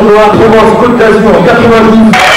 Noire, Provence, Côte d'Azur, 90.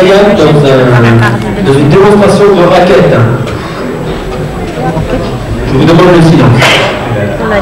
Dans, un- dans une démonstration de raquette. Je vous demande le silence. On a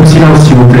peu de silence, s'il vous plaît.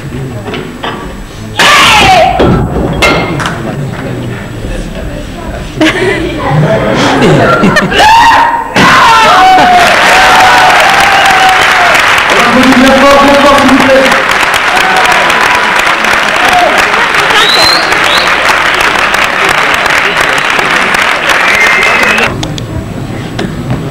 On applaudit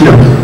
Silence.